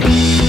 Música